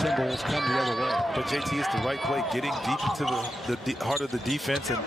Timberwolves come the other way. But JT is the right play, getting deep into the, the de heart of the defense. and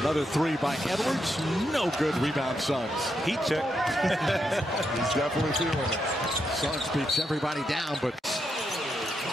Another three by Edwards. No good rebound, Suggs. Heat check. He's definitely feeling it. Suggs beats everybody down, but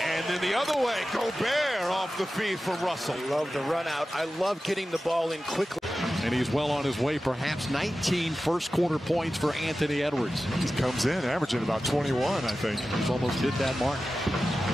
And then the other way, Gobert off the feed from Russell. I love the run out. I love getting the ball in quickly. And he's well on his way. Perhaps 19 first quarter points for Anthony Edwards. He comes in averaging about 21, I think. He's almost hit that mark.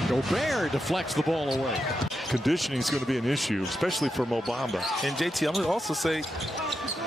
Gobert deflects the ball away. Conditioning is going to be an issue, especially for Mo Bamba. And JT, I'm going to also say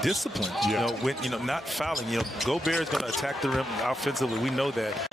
discipline. Yeah. You know, when you know not fouling. You know, Gobert is going to attack the rim offensively. We know that.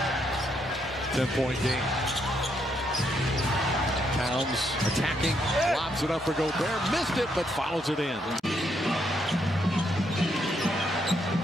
10 point game. Towns attacking, lobs it up for Gobert, missed it, but follows it in.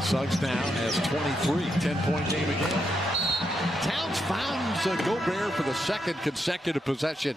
Suggs now has 23, 10 point game again. Towns found uh, Gobert for the second consecutive possession.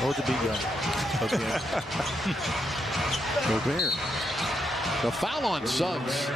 Hold the beat gun. Again. Gobert. The foul on Suggs.